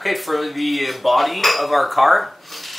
Okay, for the body of our car,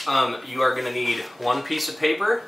um, you are going to need one piece of paper.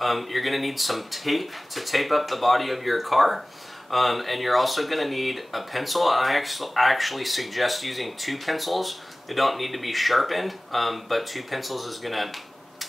Um, you're going to need some tape to tape up the body of your car. Um, and you're also going to need a pencil. I actually suggest using two pencils. They don't need to be sharpened, um, but two pencils is going to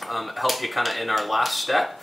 um, help you kind of in our last step.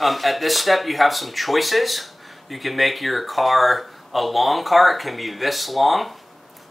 Um, at this step, you have some choices. You can make your car a long car. It can be this long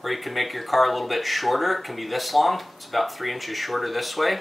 or you can make your car a little bit shorter. It can be this long. It's about three inches shorter this way.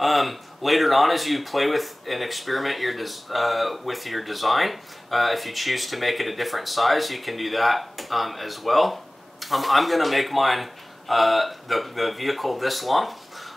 Um, later on, as you play with and experiment your uh, with your design, uh, if you choose to make it a different size, you can do that um, as well. Um, I'm going to make mine uh, the, the vehicle this long.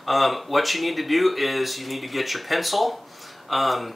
Um, what you need to do is you need to get your pencil. Um,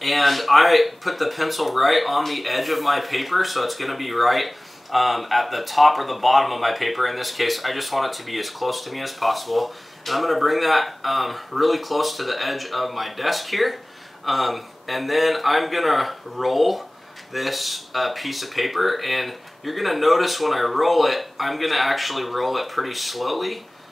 and I put the pencil right on the edge of my paper, so it's going to be right um, at the top or the bottom of my paper. In this case, I just want it to be as close to me as possible. And I'm going to bring that um, really close to the edge of my desk here. Um, and then I'm going to roll this uh, piece of paper and you're going to notice when I roll it, I'm going to actually roll it pretty slowly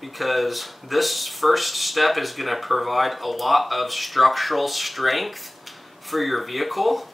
because this first step is going to provide a lot of structural strength for your vehicle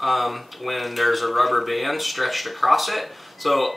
um, when there's a rubber band stretched across it. So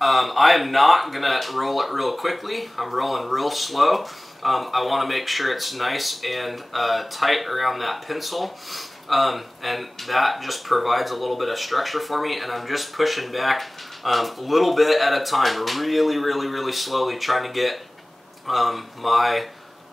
um, I am not to roll it real quickly. I'm rolling real slow. Um, I want to make sure it's nice and uh, tight around that pencil. Um, and that just provides a little bit of structure for me. And I'm just pushing back um, a little bit at a time, really, really, really slowly trying to get um, my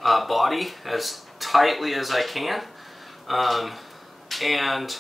uh, body as tightly as I can. and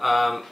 um,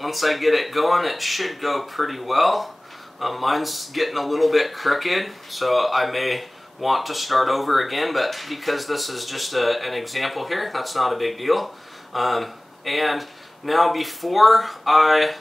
once I get it going, it should go pretty well. Um, mine's getting a little bit crooked, so I may want to start over again, but because this is just a, an example here, that's not a big deal. Um, and now before I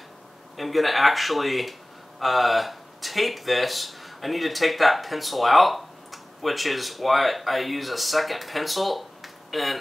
am going to actually uh, tape this, I need to take that pencil out, which is why I use a second pencil. And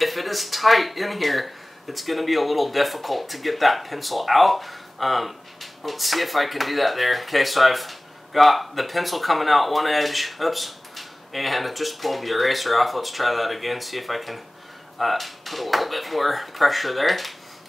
if it is tight in here, it's going to be a little difficult to get that pencil out. Um, let's see if I can do that there. Okay, so I've got the pencil coming out one edge, oops, and I just pulled the eraser off. Let's try that again, see if I can uh, put a little bit more pressure there.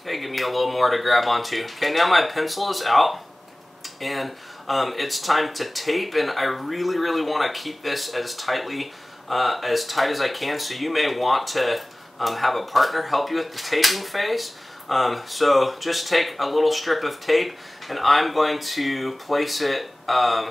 Okay, give me a little more to grab onto. Okay, now my pencil is out, and um, it's time to tape, and I really, really want to keep this as tightly, uh, as tight as I can, so you may want to um, have a partner help you with the taping phase. Um, so just take a little strip of tape and I'm going to place it um,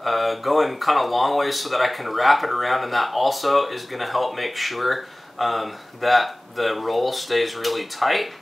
uh, going kind of long ways so that I can wrap it around and that also is going to help make sure um, that the roll stays really tight.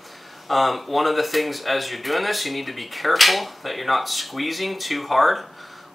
Um, one of the things as you're doing this you need to be careful that you're not squeezing too hard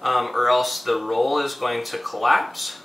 um, or else the roll is going to collapse.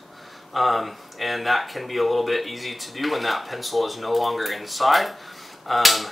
Um, and that can be a little bit easy to do when that pencil is no longer inside. Um,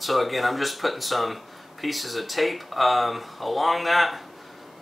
so again, I'm just putting some pieces of tape um, along that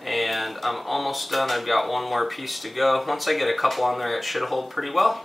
and I'm almost done. I've got one more piece to go. Once I get a couple on there, it should hold pretty well.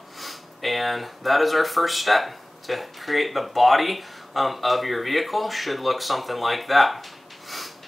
And that is our first step to create the body um, of your vehicle should look something like that.